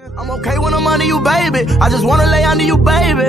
I'm okay when I'm under you, baby. I just wanna lay under you, baby.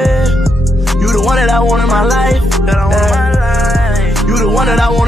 You the one that I want in my life. That I want in my life. You the one that I want.